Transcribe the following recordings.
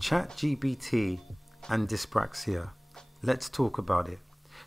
ChatGPT and dyspraxia. Let's talk about it.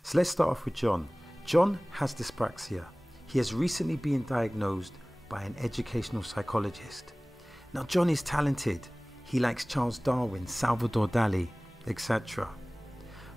So let's start off with John. John has dyspraxia. He has recently been diagnosed by an educational psychologist. Now, John is talented. He likes Charles Darwin, Salvador Dali, etc.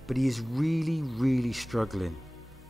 But he is really, really struggling.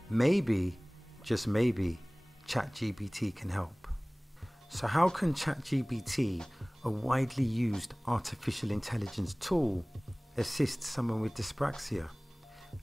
Maybe, just maybe, ChatGPT can help. So, how can ChatGPT, a widely used artificial intelligence tool, assists someone with dyspraxia?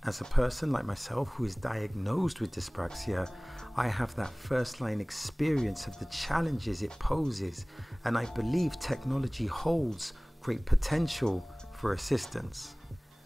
As a person like myself who is diagnosed with dyspraxia, I have that first line experience of the challenges it poses, and I believe technology holds great potential for assistance.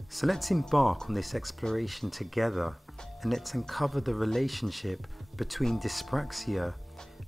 So let's embark on this exploration together and let's uncover the relationship between dyspraxia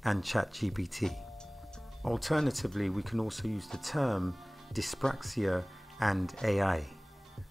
and ChatGPT. Alternatively, we can also use the term dyspraxia and AI.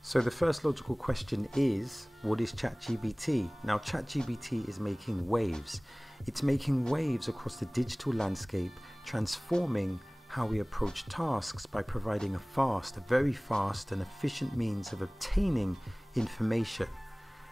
So the first logical question is, what is ChatGPT? Now ChatGPT is making waves. It's making waves across the digital landscape, transforming how we approach tasks by providing a fast, a very fast and efficient means of obtaining information.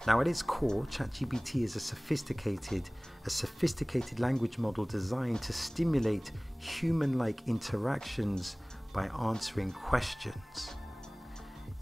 Now at its core, ChatGPT is a sophisticated, a sophisticated language model designed to stimulate human-like interactions by answering questions.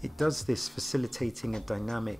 It does this facilitating a dynamic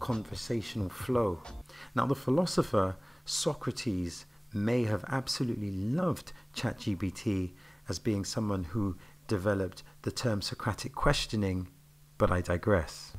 conversational flow. Now the philosopher Socrates may have absolutely loved ChatGPT as being someone who developed the term Socratic questioning, but I digress.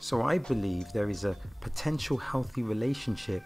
So I believe there is a potential healthy relationship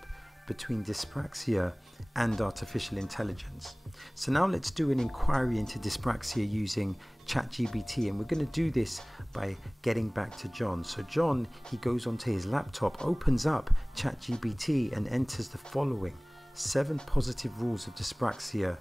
between dyspraxia and artificial intelligence. So now let's do an inquiry into dyspraxia using ChatGPT and we're going to do this by getting back to John. So John, he goes onto his laptop, opens up ChatGPT and enters the following seven positive rules of dyspraxia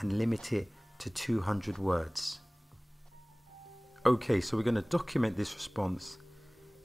and limit it to 200 words. Okay, so we're going to document this response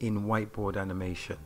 in whiteboard animation.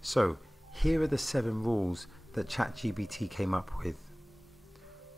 So here are the seven rules that ChatGPT came up with.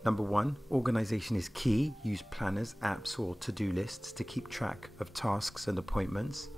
Number one, organization is key. Use planners, apps, or to do lists to keep track of tasks and appointments.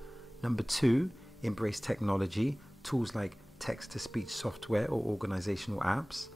Number two, embrace technology, tools like text to speech software or organizational apps.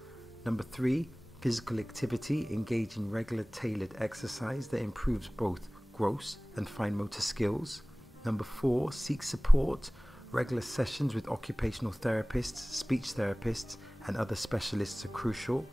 Number three, physical activity, engage in regular tailored exercise that improves both gross and fine motor skills. Number four, seek support. Regular sessions with occupational therapists, speech therapists, and other specialists are crucial.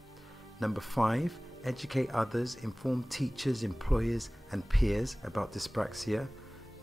Number five, educate others, inform teachers, employers, and peers about dyspraxia.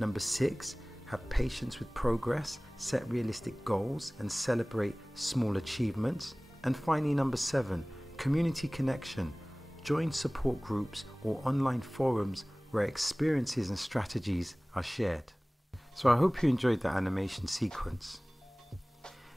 Number six, have patience with progress, set realistic goals, and celebrate small achievements. And finally, number seven, community connection, join support groups or online forums where experiences and strategies are shared. So I hope you enjoyed that animation sequence.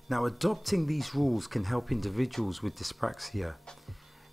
Now adopting these rules can help individuals with dyspraxia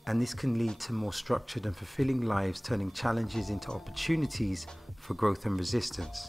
and this can lead to more structured and fulfilling lives turning challenges into opportunities for growth and resistance.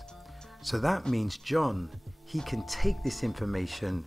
So that means John, he can take this information,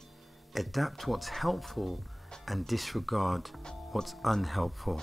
adapt what's helpful and disregard what's unhelpful.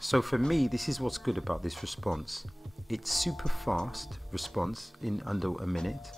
So for me, this is what's good about this response. It's super fast response in under a minute.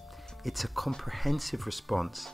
It's a comprehensive response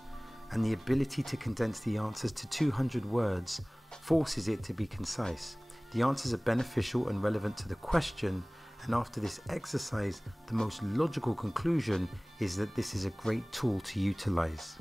and the ability to condense the answers to 200 words forces it to be concise. The answers are beneficial and relevant to the question and after this exercise, the most logical conclusion is that this is a great tool to utilize.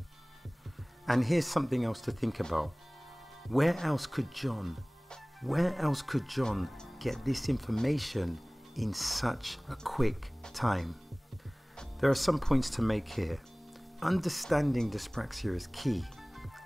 And here's something else to think about. Where else could John, where else could John get this information in such a quick time? There are some points to make here. Understanding dyspraxia is key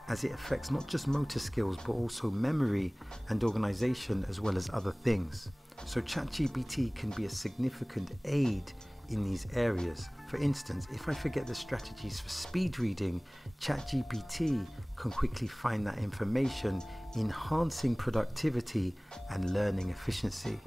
as it affects not just motor skills but also memory and organization as well as other things. So ChatGPT can be a significant aid in these areas. For instance, if I forget the strategies for speed reading, ChatGPT can quickly find that information, enhancing productivity and learning efficiency.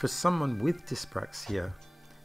For someone with dyspraxia,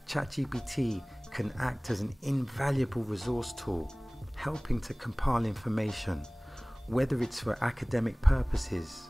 ChatGPT can act as an invaluable resource tool, helping to compile information, whether it's for academic purposes,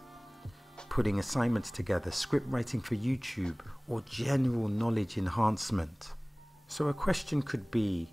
putting assignments together, script writing for YouTube, or general knowledge enhancement. So a question could be,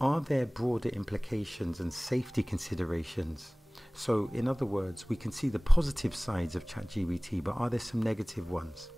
are there broader implications and safety considerations? So in other words, we can see the positive sides of ChatGPT, but are there some negative ones?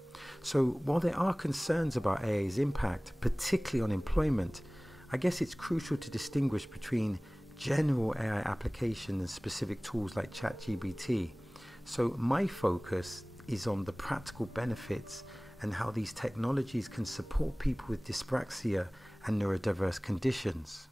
So while there are concerns about AI's impact, particularly on employment, I guess it's crucial to distinguish between general AI application and specific tools like ChatGPT. So my focus is on the practical benefits and how these technologies can support people with dyspraxia and neurodiverse conditions.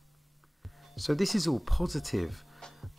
So this is all positive,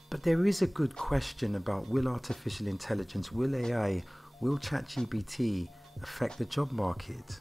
but there is a good question about will artificial intelligence, will AI, will ChatGPT affect the job market?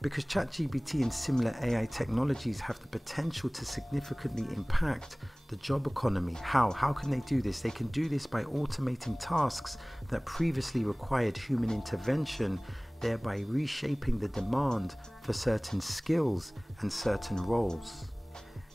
Because ChatGPT and similar AI technologies have the potential to significantly impact the job economy. How? How can they do this? They can do this by automating tasks that previously required human intervention, thereby reshaping the demand for certain skills and certain roles.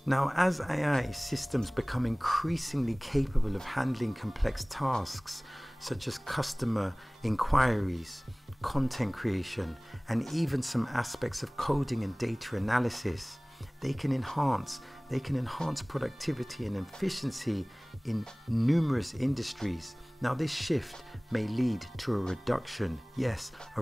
Now, as AI systems become increasingly capable of handling complex tasks such as customer inquiries, content creation, and even some aspects of coding and data analysis. They can enhance they can enhance productivity and efficiency in numerous industries. Now this shift may lead to a reduction, yes, a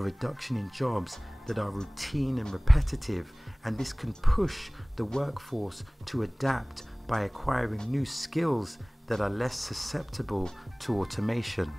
reduction in jobs that are routine and repetitive, and this can push the workforce to adapt by acquiring new skills that are less susceptible to automation.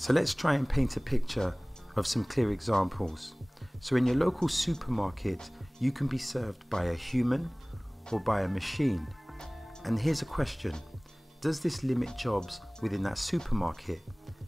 So let's try and paint a picture of some clear examples. So in your local supermarket, you can be served by a human or by a machine. And here's a question. Does this limit jobs within that supermarket?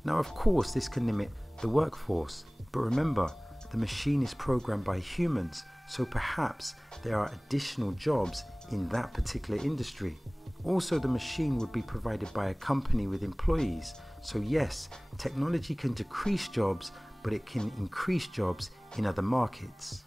Now, of course, this can limit the workforce, but remember, the machine is programmed by humans, so perhaps there are additional jobs in that particular industry. Also, the machine would be provided by a company with employees, so, yes, technology can decrease jobs, but it can increase jobs in other markets.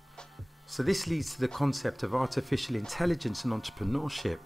So, this leads to the concept of artificial intelligence and entrepreneurship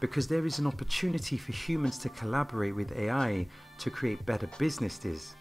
because there is an opportunity for humans to collaborate with AI to create better businesses.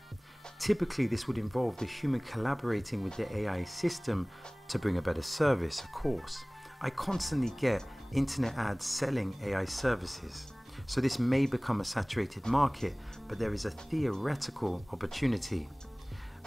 Typically, this would involve the human collaborating with the AI system to bring a better service, of course. I constantly get internet ads selling AI services. So this may become a saturated market, but there is a theoretical opportunity.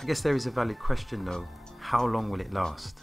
I guess there is a valid question though how long will it last?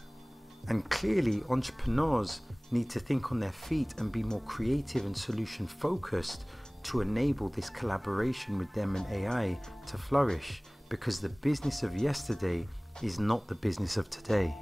And clearly, entrepreneurs need to think on their feet and be more creative and solution focused to enable this collaboration with them and AI to flourish because the business of yesterday is not the business of today.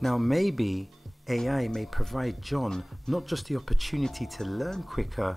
Now, maybe AI may provide John not just the opportunity to learn quicker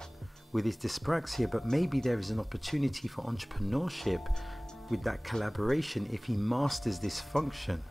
with his dyspraxia, but maybe there is an opportunity for entrepreneurship with that collaboration if he masters this function.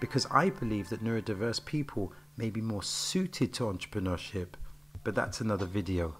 Because I believe that neurodiverse people may be more suited to entrepreneurship, but that's another video.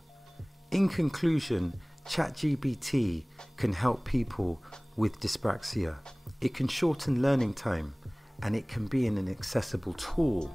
In conclusion, ChatGPT can help people with dyspraxia. It can shorten learning time and it can be an accessible tool.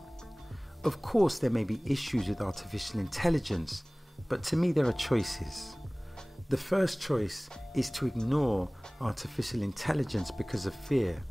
Of course, there may be issues with artificial intelligence, but to me, there are choices. The first choice is to ignore artificial intelligence because of fear.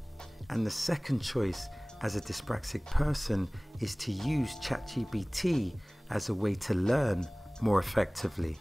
And the second choice as a dyspraxic person is to use ChatGPT as a way to learn more effectively.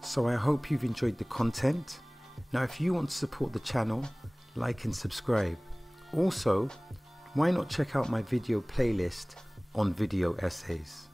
So I hope you've enjoyed the content. Now, if you want to support the channel, like and subscribe. Also, why not check out my video playlist on video essays?